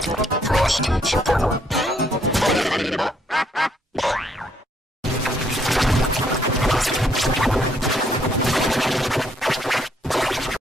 Frost, Chicago.